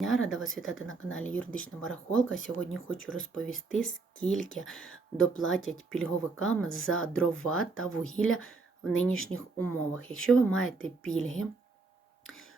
Я рада вас вітати на каналі Юридична Барахолка. Сьогодні хочу розповісти, скільки доплатять пільговикам за дрова та вугілля в нинішніх умовах. Якщо ви маєте пільги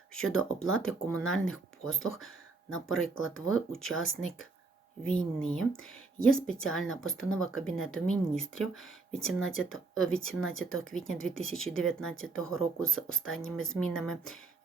щодо оплати комунальних послуг, наприклад, ви учасник війни, є спеціальна постанова Кабінету міністрів від 17, е, від 17 квітня 2019 року з останніми змінами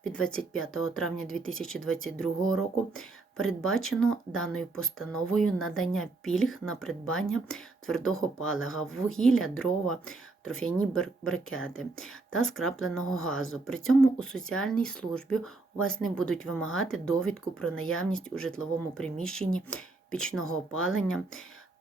від 25 травня 2022 року передбачено даною постановою надання пільг на придбання твердого палива, вугілля, дрова, трофяні брикети та скрапленого газу. При цьому у соціальній службі у вас не будуть вимагати довідку про наявність у житловому приміщенні пічного опалення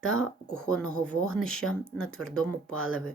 та кухонного вогнища на твердому паливі.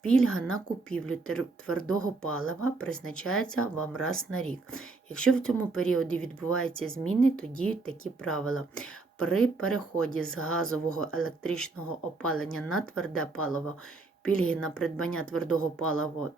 Пільга на купівлю твердого палива призначається вам раз на рік. Якщо в цьому періоді відбуваються зміни, то діють такі правила. При переході з газового електричного опалення на тверде паливо пільги на придбання твердого палива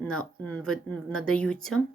надаються,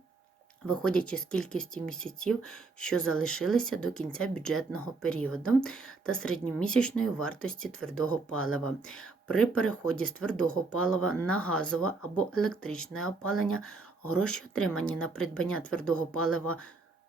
виходячи з кількості місяців, що залишилися до кінця бюджетного періоду та середньомісячної вартості твердого палива. При переході з твердого палива на газове або електричне опалення гроші, отримані на придбання твердого палива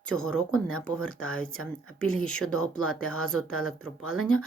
цього року, не повертаються. А пільги щодо оплати газу та електропалення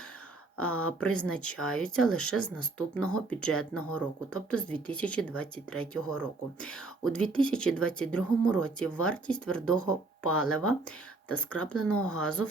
призначаються лише з наступного бюджетного року, тобто з 2023 року. У 2022 році вартість твердого палива та скрапленого газу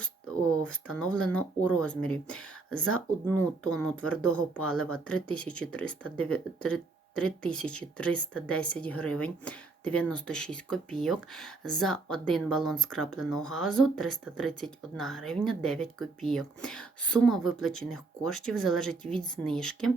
встановлено у розмірі за одну тонну твердого палива 3310 гривень 96 копійок, за один балон скрапленого газу 331 гривня 9 копійок. Сума виплачених коштів залежить від знижки,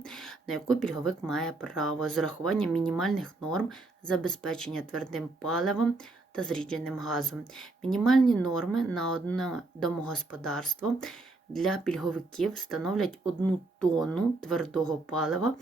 на яку пільговик має право з урахуванням мінімальних норм забезпечення твердим паливом та зрідженим газом. Мінімальні норми на одне домогосподарство для пільговиків становлять одну тонну твердого палива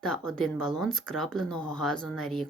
та один балон скрапленого газу на рік.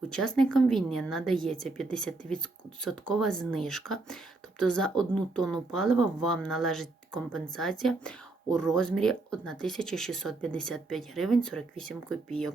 Учасникам війни надається 50% знижка, тобто за одну тонну палива вам належить компенсація у розмірі 1655 гривень 48 копійок.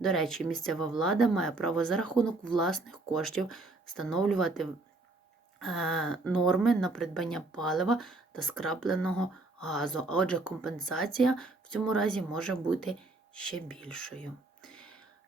До речі, місцева влада має право за рахунок власних коштів встановлювати е, норми на придбання палива та скрапленого газу. А отже, компенсація в цьому разі може бути ще більшою.